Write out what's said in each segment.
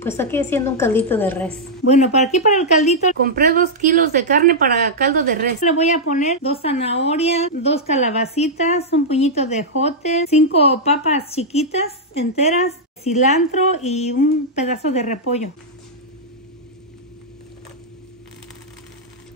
Pues aquí haciendo un caldito de res. Bueno, para aquí para el caldito compré dos kilos de carne para caldo de res. Le voy a poner dos zanahorias, dos calabacitas, un puñito de jote, cinco papas chiquitas enteras, cilantro y un pedazo de repollo.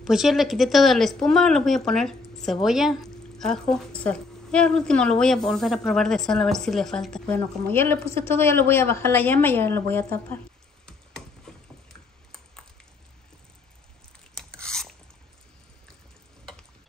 Pues ya le quité toda la espuma, le voy a poner cebolla, ajo, sal. Y al último lo voy a volver a probar de sal a ver si le falta. Bueno, como ya le puse todo, ya le voy a bajar la llama y ya lo voy a tapar.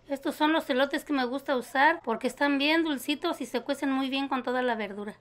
Estos son los elotes que me gusta usar porque están bien dulcitos y se cuecen muy bien con toda la verdura.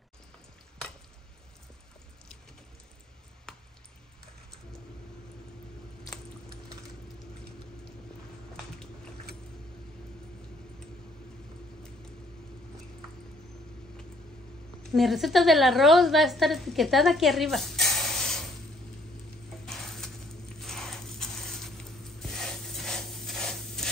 Mi receta del arroz va a estar etiquetada aquí arriba.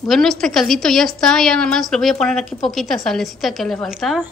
Bueno, este caldito ya está, ya nada más le voy a poner aquí poquita salecita que le faltaba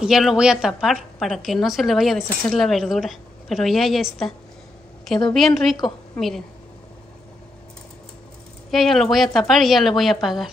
y ya lo voy a tapar para que no se le vaya a deshacer la verdura. Pero ya, ya está. Quedó bien rico, miren. Ya, ya lo voy a tapar y ya le voy a apagar.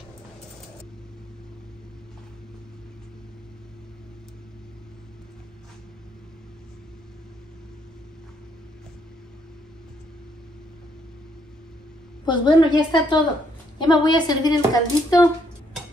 Pues bueno, ya está todo. Ya me voy a servir el caldito.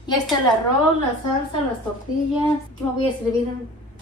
Ya está el arroz, la salsa, las tortillas. Aquí me voy a servir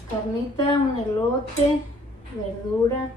carnita, un elote, verdura,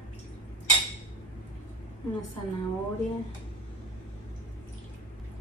una zanahoria,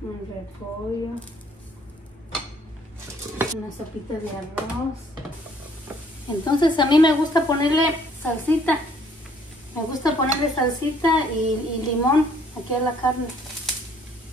un repollo, una sopita de arroz. Entonces a mí me gusta ponerle salsita. Me gusta ponerle salsita y, y limón aquí a la carne.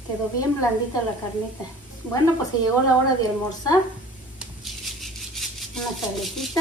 Quedó bien blandita la carnita. Bueno, pues se llegó la hora de almorzar. Una salecita.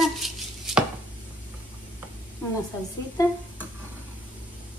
Una salsita.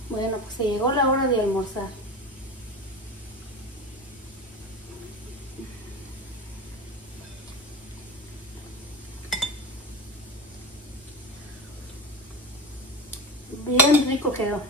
Bueno, pues se llegó la hora de almorzar. Bien rico quedó.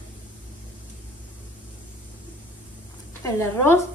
El arroz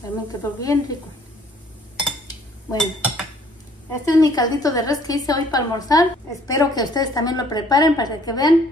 también quedó bien rico. Bueno, este es mi caldito de res que hice hoy para almorzar. Espero que ustedes también lo preparen para que vean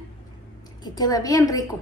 que queda bien rico.